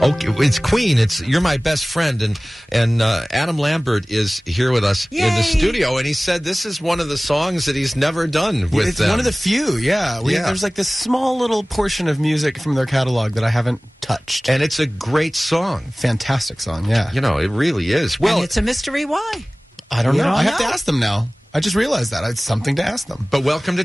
Okay, it's Queen. It's you're my best friend, and and uh, Adam Lambert is here with us in the studio, and he said this is one of the songs that he's never done with it's them. one of the few, yeah. We, Yeah. There's like this small little portion of music from their catalog that I haven't touched. and it's a great song. Fantastic song, yeah. You know, it really is. Well, and it's a mystery why. I don't You know. don't I have to ask them now. I just realized that. It's something to ask them. but welcome to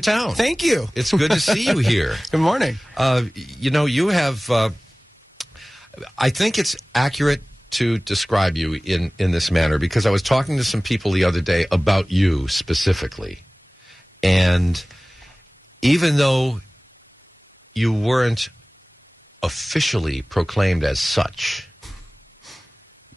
town. Thank you. It's good to see you here. Good morning. Uh, you know, you have. Uh, I think it's accurate to describe you in in this manner because I was talking to some people the other day about you specifically, and even though you weren't officially proclaimed as such,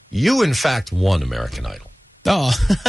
you in fact won American Idol. Oh.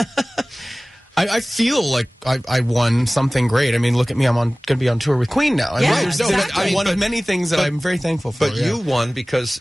I, I feel like I, I won something great. I mean, look at me. I'm on going to be on tour with Queen now. I Yeah, mean, there's no- I one But- many things that but- I'm very thankful for. But yeah. you won because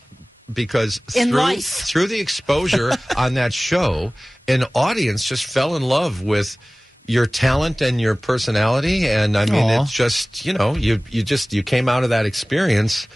because In through life. through the exposure on that show, an audience just fell in love with your talent and your personality, and I mean, Aw. it's just you know you you just you came out of that experience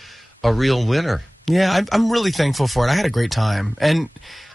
a real winner. Yeah, I'm, I'm really thankful for it. I had a great time, and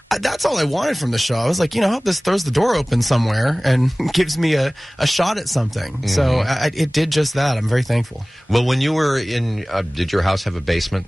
I, that's all I wanted from the show. I was like, you know, I hope this throws the door open somewhere and gives me a, a shot at something. So Mm-hmm. I, it did just that. I'm very thankful. Well, when you were in, uh, did your house have a basement?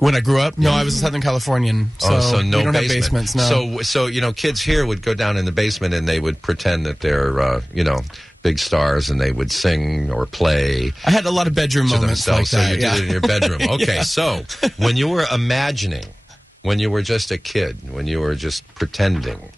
When I grew up, no, I was a Southern Californian, so, oh, so no we don't basement. have basements. No, So, so you know, kids here would go down in the basement and they would pretend that they're, uh, you know, big stars, and they would sing or play I had a lot of bedroom moments like themselves. so that. you yeah. did it in your bedroom. Okay, so when you were imagining, when you were just a kid, when you were just pretending,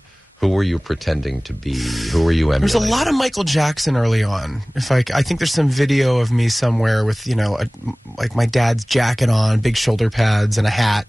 who were you pretending to be? Who were you emulating? There's a lot of Michael Jackson early on. If I, I think there's some video of me somewhere with you know, a, like my dad's jacket on, big shoulder pads, and a hat,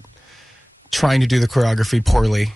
trying to do the choreography poorly.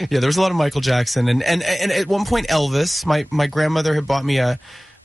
yeah, there was a lot of Michael Jackson, and and and at one point Elvis. My my grandmother had bought me a.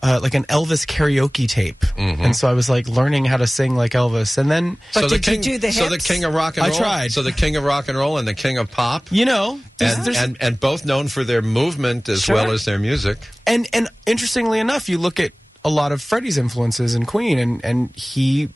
Uh, like an Elvis karaoke tape, Mm-hmm. and so I was like learning how to sing like Elvis, and then But so the did you king, do the so the king of rock and roll. I tried. So the king of rock and roll and the king of pop, you know, there's, and, there's, and and both known for their movement as Sure. well as their music. and and interestingly enough, you look at a lot of Freddie's influences in Queen, and and he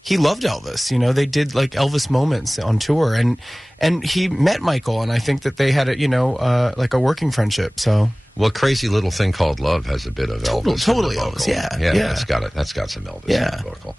he loved Elvis. You know, they did like Elvis moments on tour, and and he met Michael, and I think that they had a you know uh, like a working friendship. So Well, crazy little thing called love has a bit of Total- Elvis. totally in the Elvis, vocal. yeah, yeah, yeah. That's got it. That's got some Elvis Yeah. in the vocal.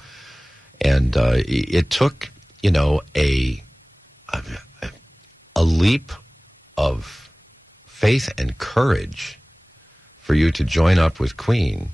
And uh, it it took you know a, a a leap of faith and courage for you to join up with Queen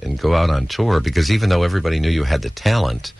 and go out on tour because even though everybody knew you had the talent,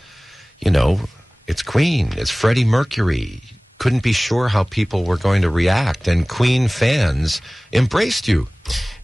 you know, it's Queen, it's Freddie Mercury. Couldn't be sure how people were going to react, and Queen fans embraced you.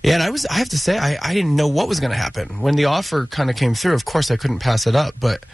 Yeah, and I was I have to say I I didn't know what was going to happen when the offer kind of came through. Of course, I couldn't pass it up, but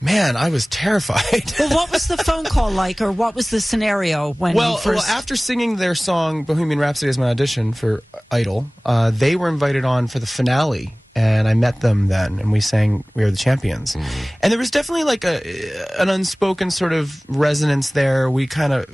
man, I was terrified. Well, what was the phone call like, or what was the scenario when Well, you first? well, after singing their song "Bohemian Rhapsody" as my audition for Idol, uh, they were invited on for the finale, and I met them then, and we sang "We Are the Champions." And there was definitely like a an unspoken sort of resonance there. We kind of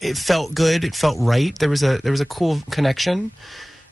it felt good, it felt right. There was a there was a cool connection.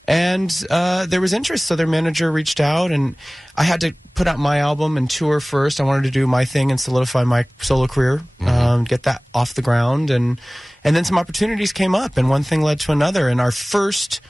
And uh, there was interest, so their manager reached out, and I had to put out my album and tour first. I wanted to do my thing and solidify my solo career, um, get that off the ground, and and then some opportunities came up, and one thing led to another. And our first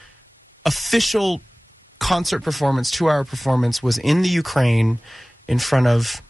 official concert performance, two-hour performance, was in the Ukraine, in front of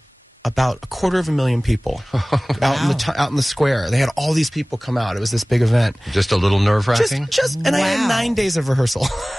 about a quarter of a million people oh, out in the t- out in the square. They had all these people come out. It was this big event. Just a little nerve wracking. Just, just, and I had nine days of rehearsal.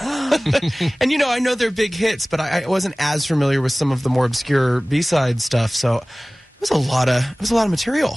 and you know, I know they're big hits, but I, I wasn't as familiar with some of the more obscure B side stuff. So it was a lot of it was a lot of material.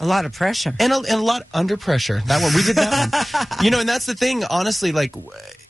a lot of pressure. And a, and a lot under pressure. That one we did that one. You know, and that's the thing. Honestly, like w- it-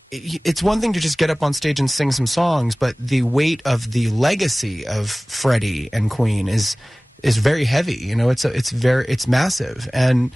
it's one thing to just get up on stage and sing some songs, but the weight of the legacy of Freddie and Queen is is very heavy. You know, it's a, it's very it's massive and.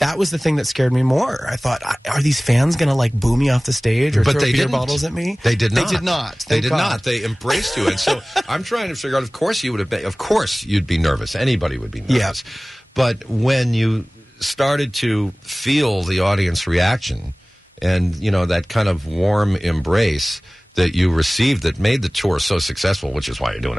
That was the thing that scared me more. I thought, are these fans going to like boo me off the stage or but throw they beer didn't. bottles at me? They did not. They did not. They did God. not. They embraced you, and so I'm trying to figure out. Of course, you would have been. Of course, you'd be nervous. Anybody would be nervous. Yeah. But when you started to feel the audience reaction, and you know that kind of warm embrace, that you received that made the tour so successful, which is why you're doing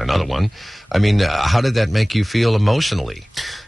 another one. I mean, uh, how did that make you feel emotionally?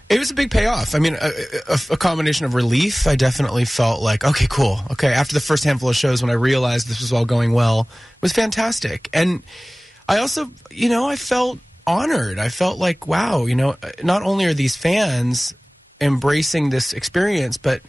It was a big payoff. I mean, a, a, a, combination of relief. I definitely felt like, okay, cool. Okay, after the first handful of shows, when I realized this was all going well, was fantastic. And I also, you know, I felt honored. I felt like, wow, you know, not only are these fans embracing this experience, but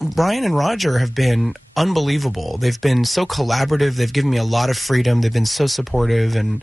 Brian and Roger have been unbelievable. They've been so collaborative. They've given me a lot of freedom. They've been so supportive, and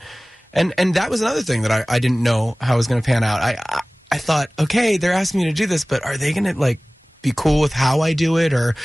and and that was another thing that I, I didn't know how it was going to pan out. I, I I thought, okay, they're asking me to do this, but are they going to like be cool with how I do it, or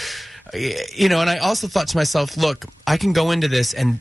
you know? And I also thought to myself, look, I can go into this, and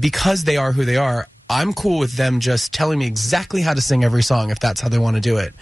because they are who they are, I'm cool with them just telling me exactly how to sing every song if that's how they want to do it.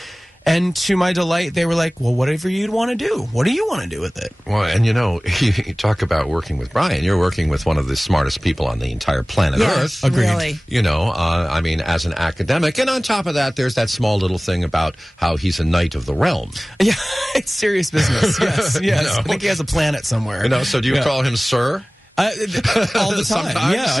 And to my delight, they were like, well, whatever you'd want to do. What do you want to do with it? Well, and you know, you talk about working with Brian. You're working with one of the smartest people on the entire planet yeah, Earth. Agreed. Really. You know, uh, I mean, as an academic. And on top of that, there's that small little thing about how he's a knight of the realm. Yeah, it's serious business. Yes, yes. No. I think he has a planet somewhere. You know, so do you Yeah. call him sir? Uh, all the time. Sometimes. Yeah,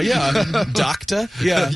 yeah. Doctor. Yeah.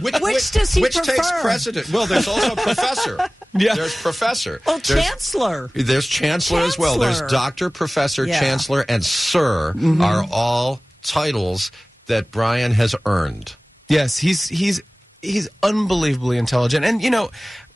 which, Which does he Which takes prefer? precedent? Well, there's also professor. Yeah. There's professor. Well, There's- Chancellor. There's chancellor, as well. There's doctor, professor, Yeah. chancellor, and sir Mm-hmm. are all titles that Brian has earned. Yes, he's he's he's unbelievably intelligent, and you know.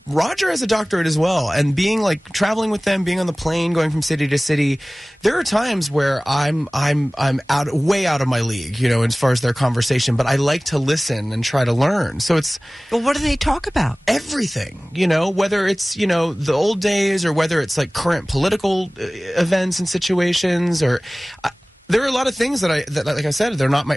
Roger has a doctorate as well, and being like traveling with them, being on the plane, going from city to city, there are times where I'm I'm I'm out way out of my league, you know, as far as their conversation. But I like to listen and try to learn. So it's Well, what do they talk about? everything, you know, whether it's, you know, the old days or whether it's like current political uh, events and situations or I, there are a lot of things that I that like I said they're not my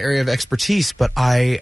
area of expertise, but I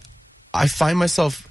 I find myself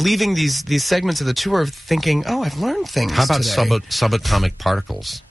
leaving these these segments of the tour thinking, "Oh, I've learned things." How about sub- subatomic particles?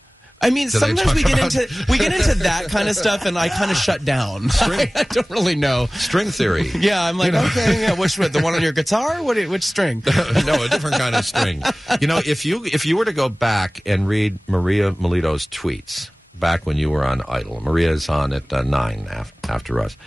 I mean, Do sometimes we get about- into we get into that kind of stuff and I kind of shut down. I don't really know. String theory. Yeah, I'm like, okay, yeah, which one? The one on your guitar? What? Which string? no, a different kind of string. You know, if you if you were to go back and read Maria Milito's tweets back when you were on Idol, Maria is on at uh, nine af- after us.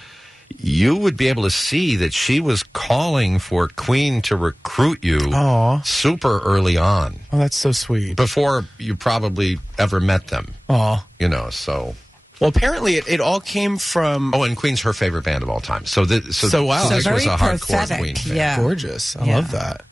You would be able to see that she was calling for Queen to recruit you Aw. super early on, Oh, that's so sweet. before you probably ever met them. Oh, You know, so well, apparently it, it all came from oh, and Queen's her favorite band of all time. So this, so, So, wow. so So this was very a hardcore prophetic, Queen fan. yeah. gorgeous. I Yeah. love that.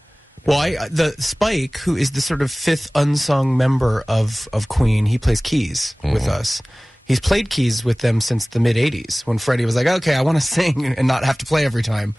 Well, I uh, the Spike, who is the sort of fifth unsung member of of Queen, he plays keys with mm-hmm. us. He's played keys with them since the mid '80s when Freddie was like, "Okay, I want to sing and not have to play every time,"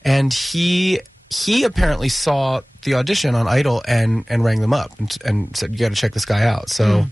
and he he apparently saw the audition on Idol and and rang them up and, and said, "You got to check this guy out." So, hmm.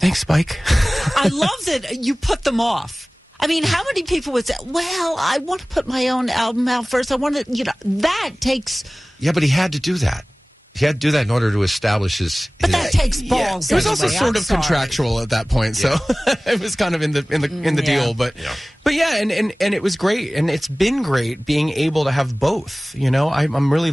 thanks, Spike. I love that you put them off. I mean, how many people would say, "Well, I want to put my own album out first. I want to," you know, that takes, Yeah, but he had to do that. He had to do that in order to establish his. but his that takes balls. It was also anyway. sort I'm of sorry. contractual at that point, so it was kind of in the in the in the Mm, yeah. deal. But Yeah. but yeah, and, and and it was great, and it's been great being able to have both. You know, I'm I'm really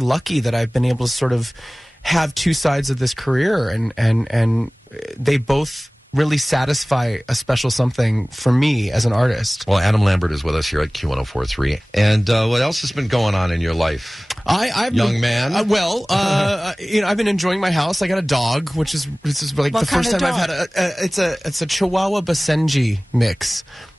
lucky that I've been able to sort of have two sides of this career, and and and they both really satisfy a special something for me as an artist. Well, Adam Lambert is with us here at Q1043. And uh, what else has been going on in your life? I, I've Young been- man? Uh, well, uh, you know, I've been enjoying my house. I got a dog, which is this is like What the first of time I've had a, a. It's a it's a Chihuahua Basenji mix,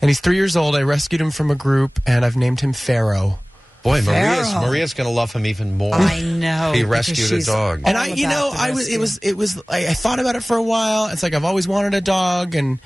and he's three years old. I rescued him from a group, and I've named him Pharaoh. Boy, Maria's Pharaoh. Maria's going to love him even more. I know. He rescued a dog. And I, you know, I was it was it was I, I thought about it for a while. It's like I've always wanted a dog, and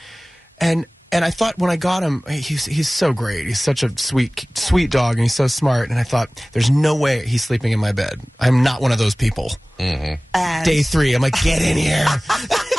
and and I thought when I got him, he's he's so great. He's such a sweet sweet dog, and he's so smart. And I thought, there's no way he's sleeping in my bed. I'm not one of those people. Mm-hmm. And- day three. I'm like, get in here.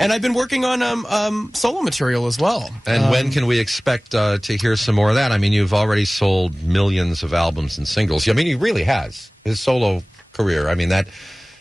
and I've been working on um, um, solo material as well. and Um, when can we expect uh, to hear some more of that? I mean, you've already sold millions of albums and singles. I mean, he really has his solo career. I mean, that,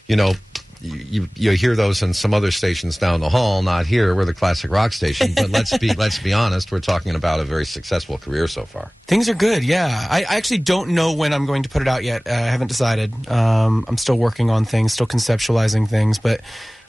you know, you you hear those in some other stations down the hall, not here. We're the classic rock station, but let's be let's be honest. We're talking about a very successful career so far. Things are good, yeah. I, I actually don't know when I'm going to put it out yet. Uh, I haven't decided. Um, I'm still working on things, still conceptualizing things, but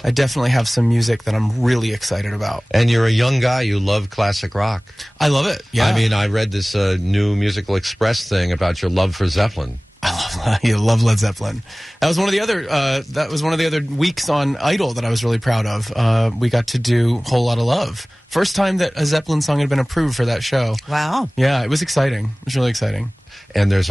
I definitely have some music that I'm really excited about. And you're a young guy. You love classic rock. I love it. Yeah, I mean, I read this uh, new Musical Express thing about your love for Zeppelin. I love, I love Led Zeppelin. That was one of the other. Uh, that was one of the other weeks on Idol that I was really proud of. Uh, we got to do "Whole Lotta Love." First time that a Zeppelin song had been approved for that show. Wow. Yeah, it was exciting. It was really exciting. And there's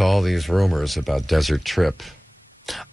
all these rumors about Desert Trip.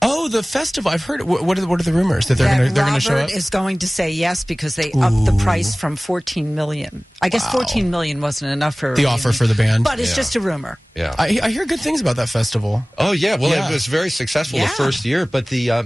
Oh, the festival! I've heard. What, what are the, what are the rumors that they're going to they're going to show up? is going to say yes because they upped the price from 14 million. I guess 14 million wasn't enough for The offer for the band. but it's Yeah. just a rumor. Yeah. I, I hear good things about that festival. Oh yeah, well Yeah. it was very successful Yeah. the first year, but the uh,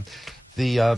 the uh,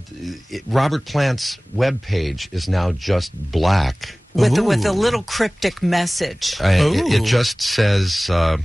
it, Robert Plant's web page is now just black. With the, with a little cryptic message, Uh, it, it just says uh,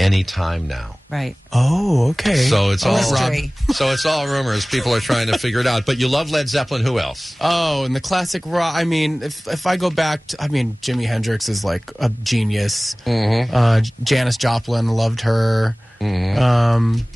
anytime now. right? Oh, okay. So it's all Mystery. so it's all rumors. People are trying to figure it out. But you love Led Zeppelin. Who else? Oh, and the classic rock. I mean, if if I go back, to, I mean, Jimi Hendrix is like a genius. Mm-hmm. Uh, Janis Joplin loved her. Um,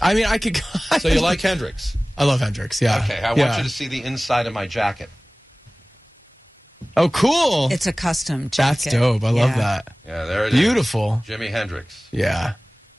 I mean, I could. So you like Hendrix? I love Hendrix. Yeah. Okay, I want Yeah. you to see the inside of my jacket. Oh, cool. It's a custom jacket. That's dope. I love that. Yeah, there it is. Beautiful. Jimi Hendrix. Yeah.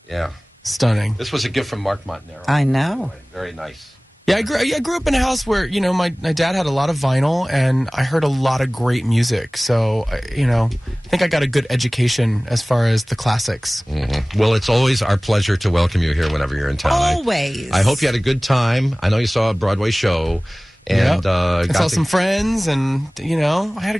Yeah, Stunning. this was a gift from Mark Montanaro. I know. Very nice. Yeah, I grew, I grew up in a house where you know my, my dad had a lot of vinyl, and I heard a lot of great music. So you know, I think I got a good education as far as the classics. Mm-hmm. Well, it's always our pleasure to welcome you here whenever you're in town. I- Always. I, hope you had a good time. I know you saw a Broadway show, and Yep. uh, I saw the- some friends, and you know, I had a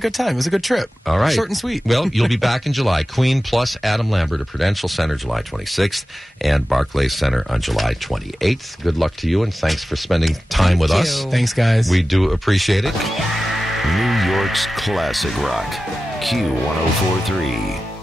good time. It was a good trip. All right. short and sweet. Well, you'll be back in July. Queen plus Adam Lambert at Prudential Center July 26th and Barclays Center on July 28th. Good luck to you, and thanks for spending time with Thank us. Thanks, guys. We do appreciate it. New York's classic rock. Q1043.